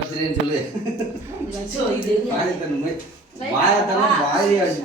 பத்திரேன்னு சொல்லு? வாயத்தன்மை வாயத்தனம் வாயிலே அடிச்சு.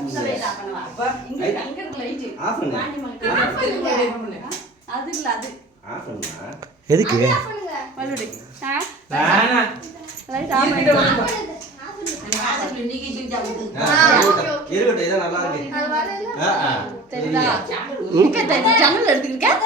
ஆஃப் பண்ணு ஆஃப் பண்ணுங்க. அது இல்ல அது. ஆஃப் பண்ணுமா எதுக்கு? மறுபடியும். ஆ? வேணாம்.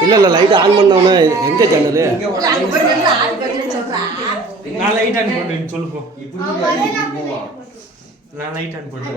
இல்லை இல்லை லைட் ஆன் பண்ணவொடனே எங்கே ஜன்னல் நான் லைட் ஆன் பண்றேன் நான் லைட் ஆன் பண்றேன்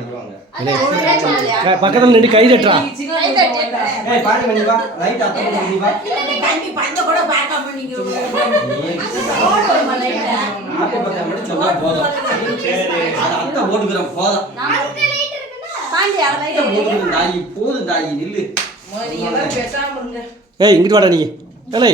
நின்று கை தட்டுறா ஏய், வா, வா. கூட பார்க்காம நீங்க மட்டும் சொன்னா போதும். அத்தை போட்டுக்கிறேன், போதும். போட்டுக்கிறேன் தாயி, போதும் தாயி, நில்லு. ஏய் இங்கிட்டு வாடா நீ. ஏலே.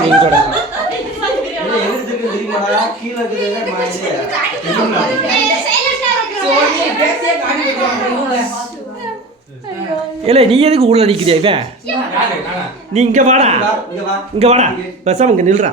இங்கிட்டு வாடா. ஏலே நீ எதுக்கு உள்ள நிற்கிறியா இவன்? நீ இங்கே வாடா. இங்க வா. இங்கே வாடா. பேசாம இங்கே நில்றா.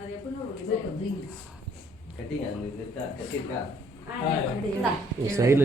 அது எப்படின்னு கட்டிங்க, இருக்கா? சைடில்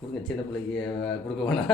கொடுங்க சின்ன பிள்ளைக்கு கொடுக்க வேணாம்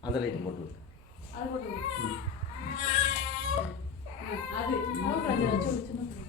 அந்த லைட் போட்டு அது போட்டு விடு. அது நோட் அஞ்சு வச்சு விடு, சின்ன பிள்ளை.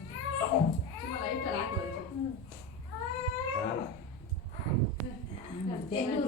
சும்மா லைட்டா நாக்கு வச்சு. வேணாம். அரமுலம் இங்க சப்புது. ஆ, இனிப்புல? அது. ஞாபகம் இருக்கு. சொல்லு சரி, வெட்டு, வெட்டு.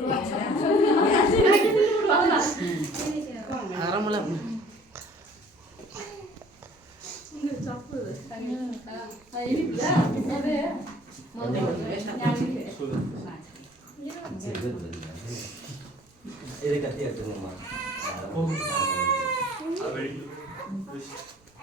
இது கத்தி எடுத்துங்கம்மா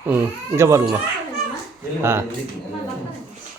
ம் இங்கே பாருங்கம்மா ஆ.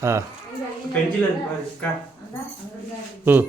ஆ பெஞ்சில இருக்கா ம்?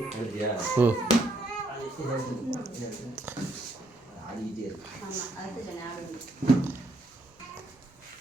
ம்.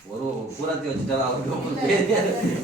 ஒரு பூராத்தி.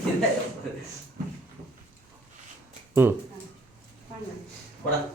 என்ன? ம். போடா.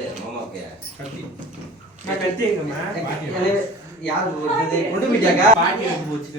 கொடு, மாமாவுக்கு. கட்டி நான் கட்டிங்கம்மா பாட்டி ஏய், யாரு? கொண்டு போயிட்டாக்கா? பாட்டி போச்சு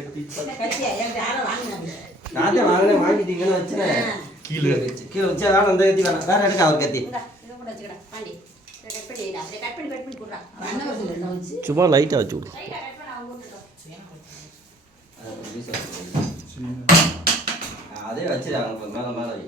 வாங்கிட்டீங்கன்னு. கீழே. வச்சு. கீழே வச்சா வேணாம், இந்த கத்தி வேணாம். வேற எடுக்க அவர் கத்தி சும்மா லைட்டாக வச்சு விடு. அது ஒரு piece வச்சு. ஆ, அதே வச்சிரு அவங்க மேல மேல வை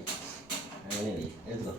அதே வை எடுத்துக்கோ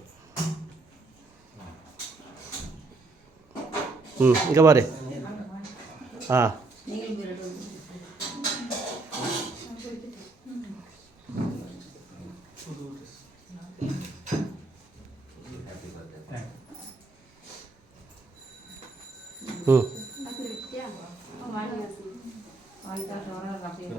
சோறாக அப்படியே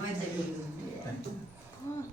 வாங்கி தரேன். ம்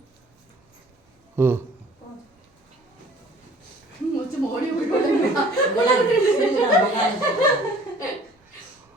ம்,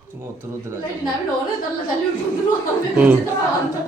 சும்மா ஒருத்தர் ஒருத்தர் இல்லாட்டி வச்சு. நவீன் ஒரே தள்ள தள்ளி விட்டு வந்துருவான். ம். சித்தப்பா வந்து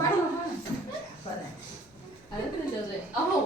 அதுக்கு நான் சொல்றேன். அவன்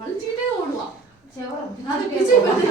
வலிச்சுக்கிட்டே ஓடுவான். அது பிச்சு போட்டு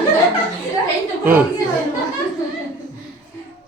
paint அ ம். போட்டு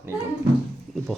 நீ போ. இப்போ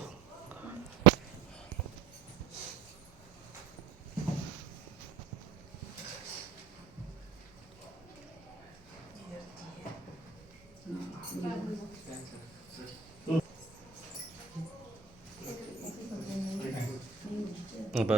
இங்க